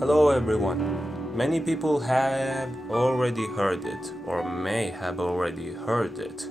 Hello everyone. Many people have already heard it or may have already heard it.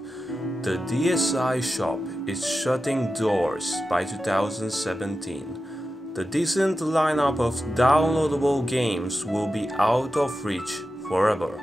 The DSi shop is shutting doors by 2017. The decent lineup of downloadable games will be out of reach forever.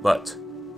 But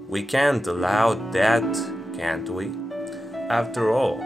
we can't allow that, can't we? After all,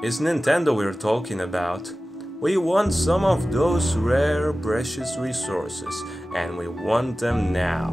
it's Nintendo we're talking about. We want some of those rare, precious resources, and we want them now.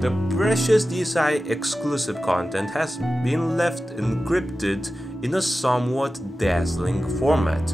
The precious DSi exclusive content has been left encrypted in a somewhat dazzling format.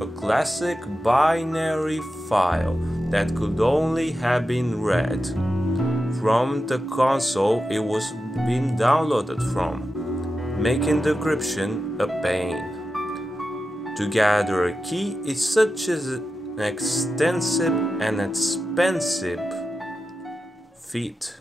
A classic binary file that could only have been read from the console it was being downloaded from, making decryption a pain. To gather a key is such an extensive and expensive feat.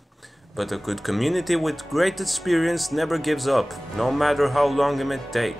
But a good community with great experience never gives up, no matter how long it may take.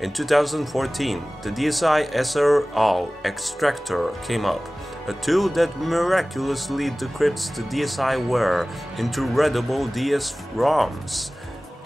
In 2014, the DSi SRL extractor came up, a tool that miraculously decrypts the DSiWare into readable DS-ROMs.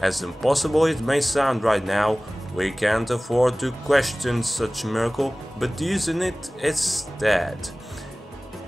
As impossible it may sound right now, we can't afford to question such miracle, but using it instead.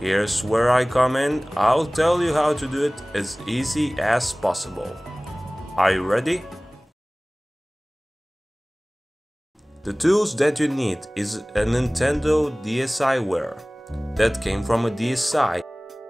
Here's where I come in, I'll tell you how to do it as easy as possible. Are you ready? The tools that you need is a Nintendo DSiWare that came from a DSi,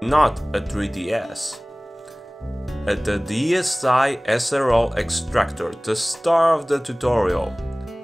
not a 3DS at the DSi SRL extractor, the star of the tutorial,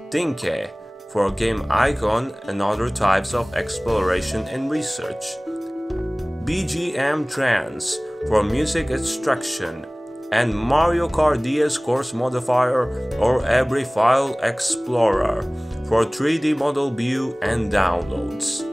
Tinke for game icon and other types of exploration and research, VGMTrans for music extraction, and Mario Kart DS Course Modifier or Every File Explorer for 3D model view and downloads.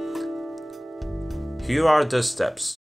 Here are the steps.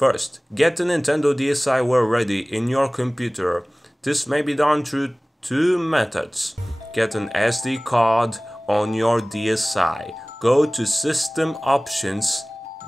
First, get the Nintendo DSiWare ready in your computer. This may be done through two methods. Get an SD card on your DSi. Go to System Options,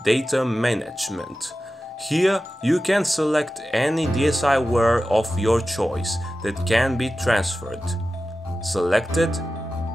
Data Management. Here you can select any DSiWare of your choice that can be transferred. Select it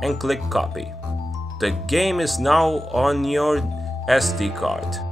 and click copy. The game is now on your SD card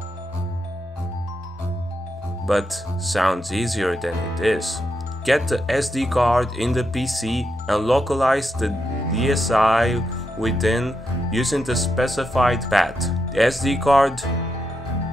but sounds easier than it is. Get the SD card in the PC and localize the DSi within using the specified path. SD card,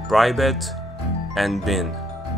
private and bin.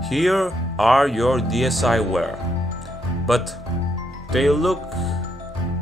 Here are your DSI DSiWare. But they look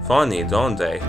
funny, don't they?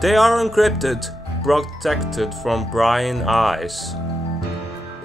They are encrypted, protected from prying eyes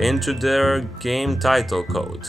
into their game title code.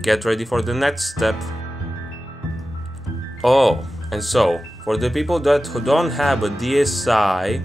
Get ready for the next step. Oh, and so, for the people that don't have a DSi,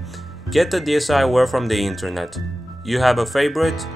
get the DSiWare from the internet. You have a favorite?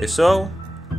If so,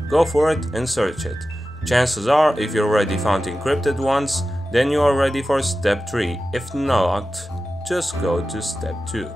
go for it and search it. Chances are, if you already found encrypted ones, then you are ready for step 3. If not, just go to step 2.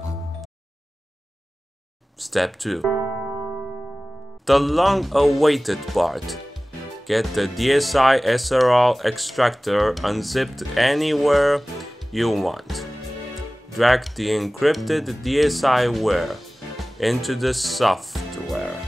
Step 2 the long-awaited part. Get the DSi SRL extractor unzipped anywhere you want. Drag the encrypted DSiWare into the software.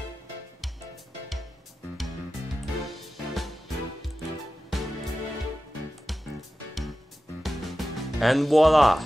And voila!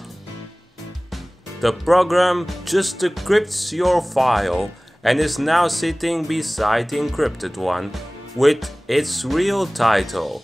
The program just decrypts your file and is now sitting beside the encrypted one with its real title.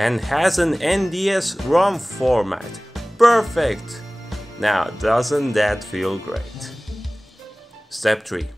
And has an NDS ROM format. Perfect! Now, doesn't that feel great? Step 3.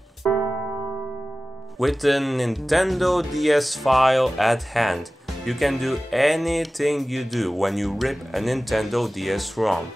With the Nintendo DS file at hand, you can do anything you do when you rip a Nintendo DS ROM.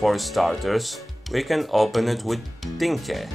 For starters, we can open it with Tinke,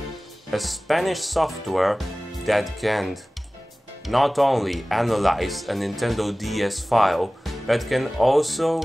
a Spanish software that can not only analyze a Nintendo DS file, but can also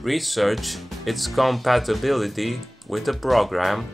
research its compatibility with the program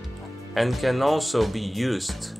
and can also be used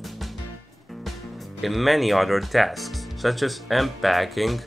in many other tasks such as unpacking,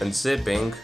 unzipping,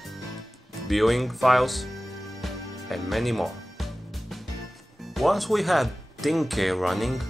viewing files, and many more. Once we have Tinke running,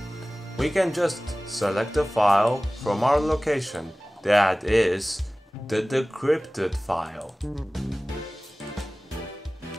we can just select a file from our location, that is, the decrypted file.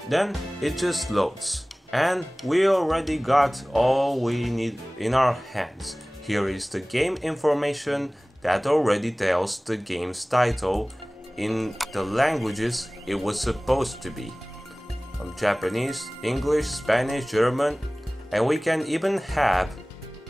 Then it just loads, and we already got all we need in our hands. Here is the game information that already tells the game's title in the languages it was supposed to be. From Japanese, English, Spanish, German, and we can even have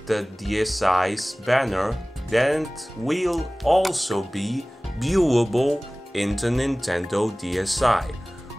the DSi's banner that will also be viewable into Nintendo DSi.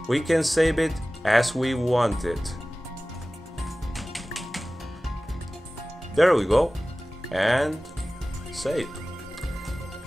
We can save it as we want it. There we go. And save.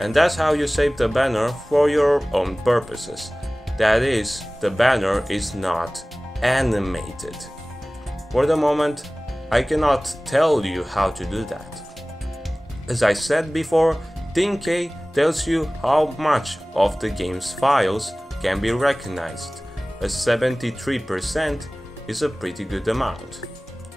And that's how you save the banner for your own purposes. That is, the banner is not animated. For the moment, I cannot tell you how to do that. As I said before, Tinke tells you how much of the game's files can be recognized. A 73% is a pretty good amount.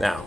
Now,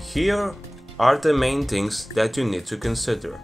here are the main things that you need to consider.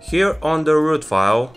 Here on the root file,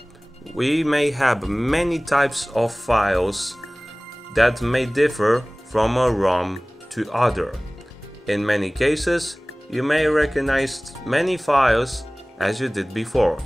we may have many types of files that may differ from a ROM to other. In many cases, you may recognize many files as you did before.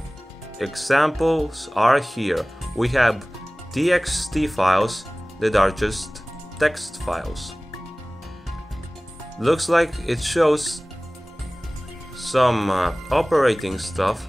Examples are here. We have txt files that are just text files. Looks like it shows some uh, operating stuff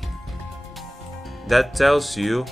that tells you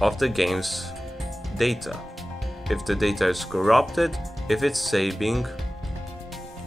of the game's data if the data is corrupted, if it's saving.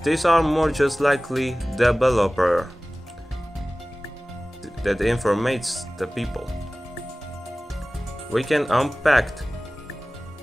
These are more just likely developer that informates the people. We can unpack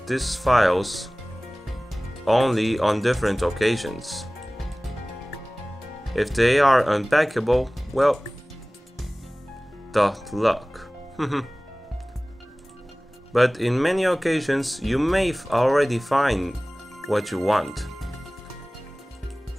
these files only on different occasions. If they are unpackable, well, dot luck. but in many occasions you may already find what you want.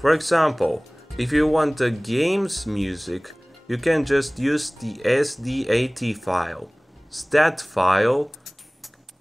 For example, if you want the game's music, you can just use the SDAT file. SDAT file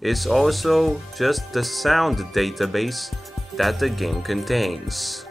is also just the sound database that the game contains.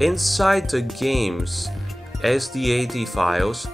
Inside the game's SDAT files,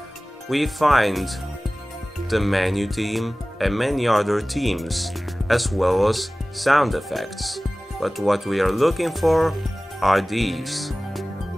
we find the menu theme, and many other themes, as well as sound effects. But what we are looking for are these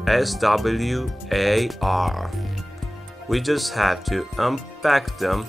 SWAR. We just have to unpack them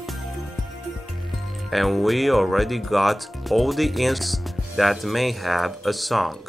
and we already got all the ints that may have a song.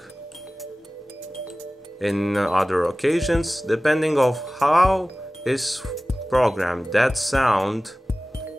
In other occasions, depending of how is programmed that sound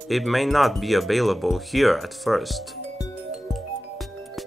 it may not be available here at first.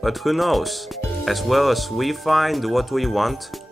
But who knows, as well as we find what we want,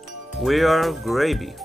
we are gravy.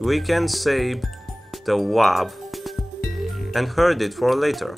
We can save the WAB and herd it for later.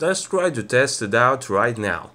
Let's try to test it out right now.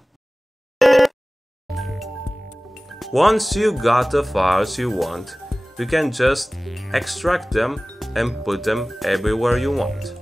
Once you got the files you want, you can just extract them and put them everywhere you want.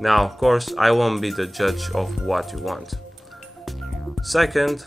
Now, of course, I won't be the judge of what you want. Second,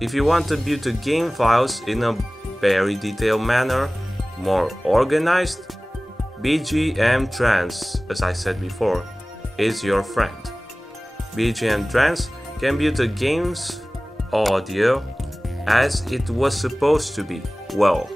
if you want to view the game files in a very detailed manner, more organized, VGMTrans, as I said before, is your friend. VGMTrans can view the game's audio as it was supposed to be, well,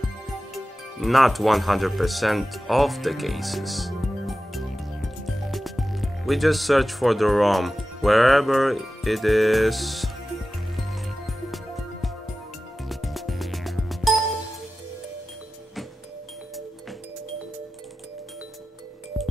not 100% of the cases. We just search for the ROM wherever it is.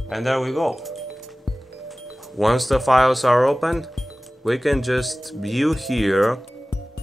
And there we go. Once the files are opened, we can just view here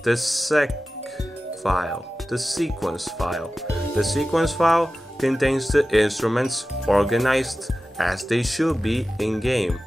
the sec file, the sequence file. The sequence file contains the instruments organized as they should be in game.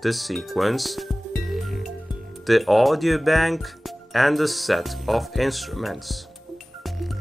The sequence, the audio bank, and the set of instruments.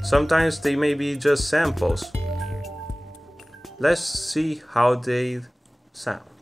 Sometimes they may be just samples. Let's see how they sound.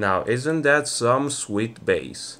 Now, isn't that some sweet bass?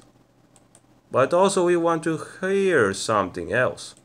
But also we want to hear something else.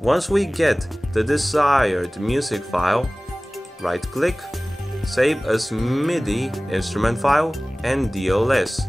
Once we get the desired music file, right click, save as MIDI instrument file and DLS,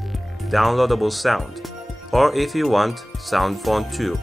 downloadable sound, or if you want, sound font too.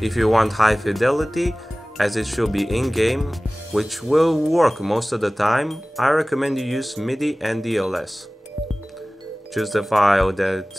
If you want high fidelity, as it should be in-game, which will work most of the time, I recommend you use MIDI and DLS. Choose the file that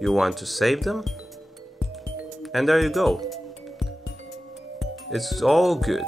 you want to save them, and there you go. It's all good.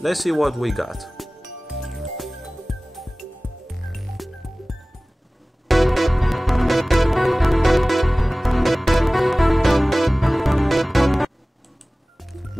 Let's see what we got.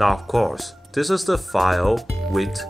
Now of course, this is the file with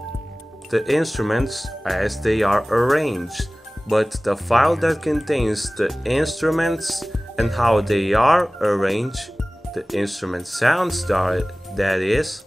the instruments as they are arranged, but the file that contains the instruments and how they are arranged, the instrument sounds that is,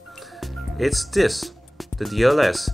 it's this, the DLS.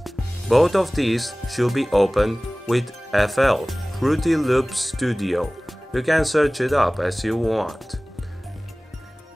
Both of these should be opened with FL, Fruity Loop Studio. You can search it up as you want.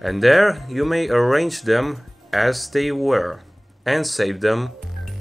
And there you may arrange them as they were and save them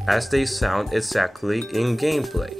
as they sound exactly in gameplay.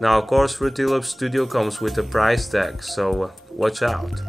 Now of course Fruity Studio comes with a price tag, so watch out.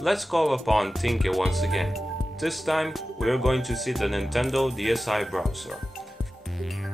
Let's call upon Tinke once again. This time we are going to see the Nintendo DSi browser.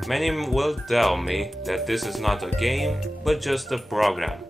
Many will tell me that this is not a game, but just a program.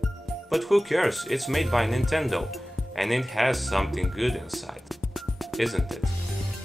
But who cares, it's made by Nintendo, and it has something good inside, isn't it?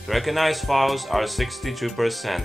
Recognized files are 62%.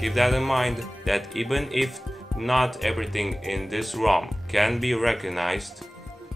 Keep that in mind that even if not everything in this ROM can be recognized,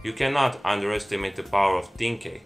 you cannot underestimate the power of Tinke,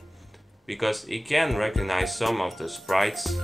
because it can recognize some of the sprites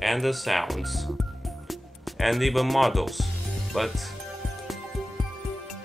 and the sounds and even models, but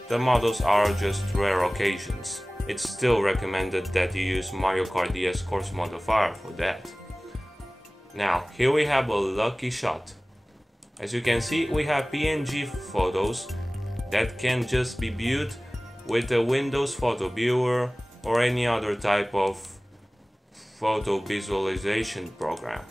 the models are just rare occasions. It's still recommended that you use Mario Kart DS Course Modifier for that. Now, here we have a lucky shot. As you can see, we have PNG photos that can just be viewed with a Windows Photo Viewer or any other type of photo visualization program.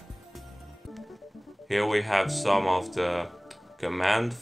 Here we have some of the command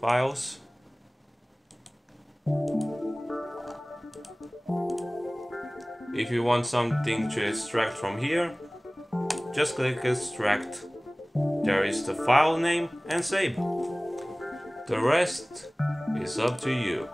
files. If you want something to extract from here, just click extract. There is the file name and save. The rest is up to you.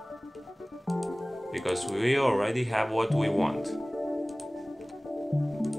Because we already have what we want.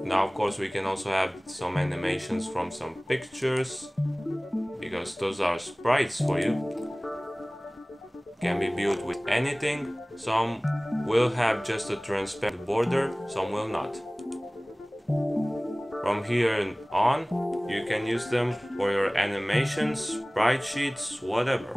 Now of course we can also have some animations from some pictures. Because those are sprites for you. Can be built with anything. Some will have just a transparent border, some will not. From here on, you can use them for your animations, sprite sheets, whatever.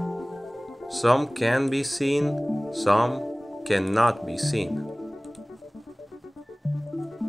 Some can be seen, some cannot be seen.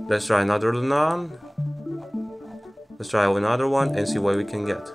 Let's try another one. Let's try another one and see what we can get.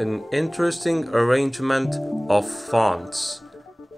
An interesting arrangement of fonts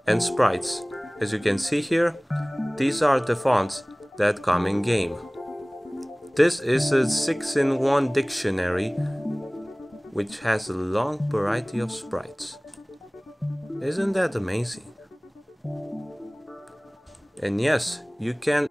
and sprites as you can see here, these are the fonts that come in game. This is a 6-in-1 dictionary which has a long variety of sprites. Isn't that amazing? And yes, you can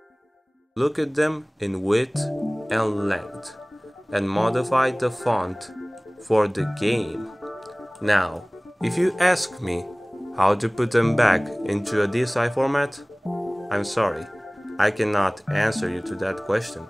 look at them in width and length and modify the font for the game. Now, if you ask me how to put them back into a DSI format, I'm sorry, I cannot answer you to that question,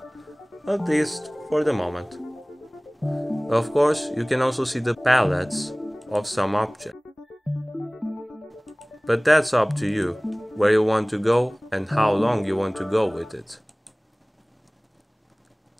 at least for the moment. Of course, you can also see the palettes of some objects. But that's up to you, where you want to go and how long you want to go with it.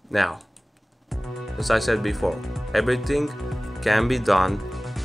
Now, as I said before, everything can be done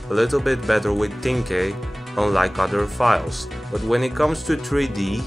a little bit better with Tinke unlike other files. But when it comes to 3D,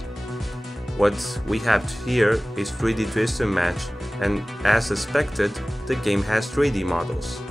what we have here is 3D twist and match and as expected, the game has 3D models.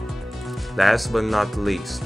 Last but not least,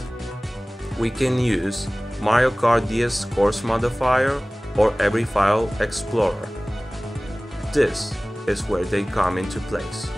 we can use Mario Kart DS Course Modifier or Every File Explorer. This is where they come into place.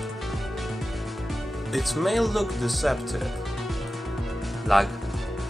It may look deceptive, like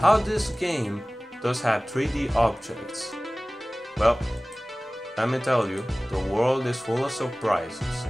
how this game does have 3D objects. Well, let me tell you, the world is full of surprises.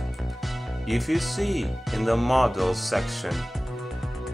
If you see in the models section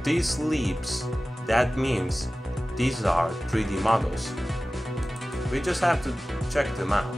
these leaps, that means these are 3D models. We just have to check them out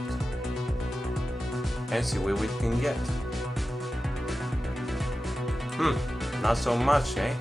and see what we can get. Hmm, not so much, eh?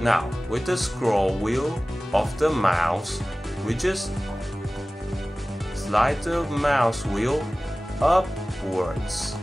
Now, with the scroll wheel of the mouse, we just slide the mouse wheel upwards,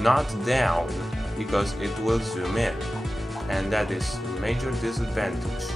not down, because it will zoom in, and that is a major disadvantage.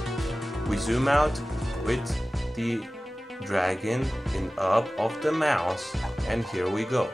We zoom out with the dragging in up of the mouse, and here we go.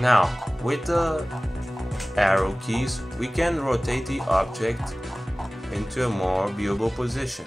Now, with the arrow keys, we can rotate the object into a more viewable position.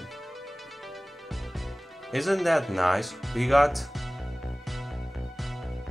Isn't that nice? We got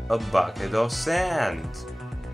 a bucket of sand.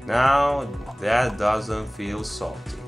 Now that doesn't feel salty.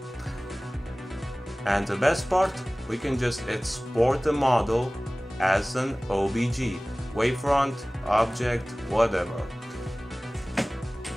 And the best part, we can just export the model as an OBJ, wavefront, object, whatever.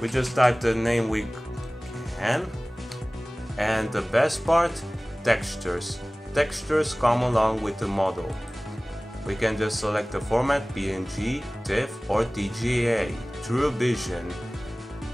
We just type the name we can. And the best part, textures. Textures come along with the model. We can just select the format PNG, TIFF or TGA. True Vision,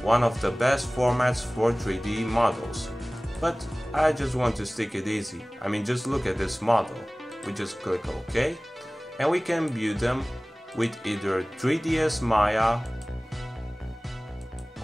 one of the best formats for 3D models. But I just want to stick it easy. I mean just look at this model. We just click OK and we can view them with either 3ds Maya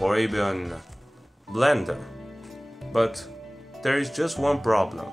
or even Blender. But there is just one problem.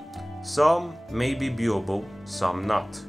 Some may be viewable, some not.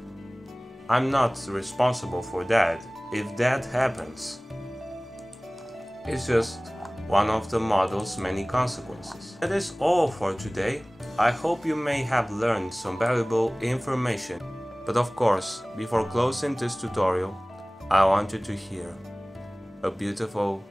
I'm not responsible for that if that happens. It's just one of the model's many consequences. That is all for today. I hope you may have learned some valuable information. But of course, before closing this tutorial, I want you to hear a beautiful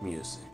music.